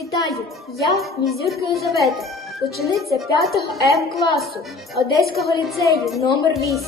Вітаю! Я Мізюрка Єлизавета, учениця 5 М класу Одеського ліцею номер 8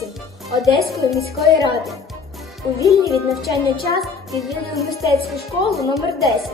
Одеської міської ради. У вільний від навчання час відвідую мистецьку школу номер 10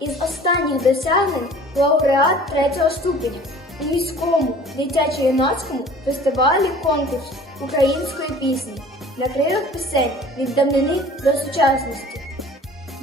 Із останніх досягнень лауреат 3 ступеня у міському дитячо-юнацькому фестивалі конкурсу української пісні на крилах пісень від давнини до сучасності.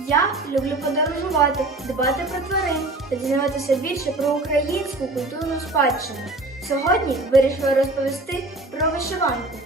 Я люблю подорожувати, дбати про тварин та дізнаватися більше про українську культурну спадщину. Сьогодні вирішила розповісти про вишиванку.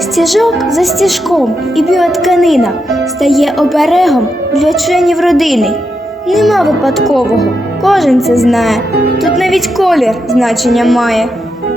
Стіжок за стіжком і біотканина стає оберегом для членів родини. Нема випадкового, кожен це знає. Тут навіть колір значення має.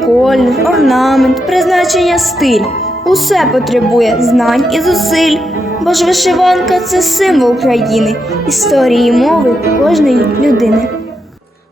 Колір, орнамент, призначення, стиль. Усе потребує знань і зусиль. Бо ж вишиванка це символ країни, історії мови кожної людини.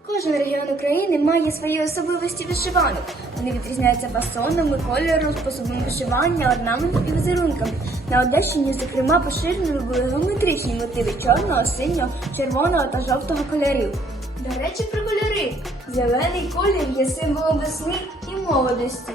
Кожен регіон України має свої особливості вишиванок. Вони відрізняються фасонами, кольором, способом вишивання, орнаментом і візерунками. На Одещині, зокрема, поширеними були геометричні мотиви чорного, синього, червоного та жовтого кольорів. До речі, про кольори. Зелений колір є символом весни і молодості.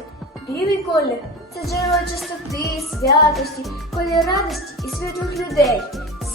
Білий колір це джерело чистоти, святості, колір радості і світлих людей.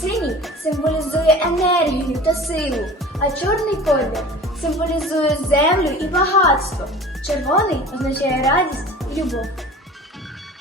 Синій символізує енергію та силу, а чорний колір символізує землю і багатство. Червоний означає радість і любов.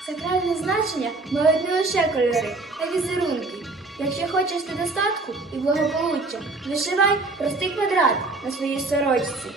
Сакральне значення мають не лише кольори, а візерунки. Якщо хочеш ти достатку і благополуччя, вишивай простий квадрат на своїй сорочці.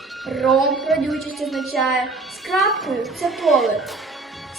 Ром родючість означає, з крапкою це поле.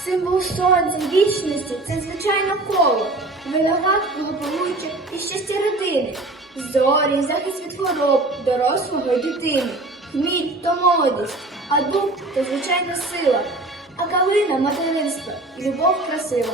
Символ сонця, вічності це звичайно коло. Виноград благополуччя і щастя родини. Зорі, захист від хвороб, дорослого і дитини. Хміль то молодість, а дуб то звичайна сила. А калина материнство любов красива.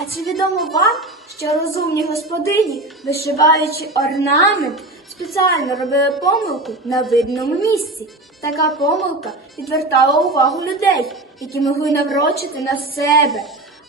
А чи відомо вам, що розумні господині, вишиваючи орнамент, спеціально робили помилку на видному місці? Така помилка відвертала увагу людей, які могли наврочити на себе.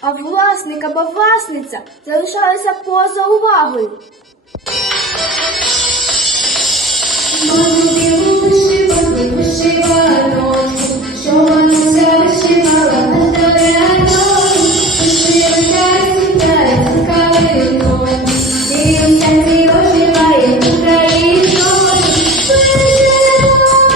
А власник або власниця залишалися поза увагою.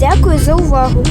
Дякую за увагу.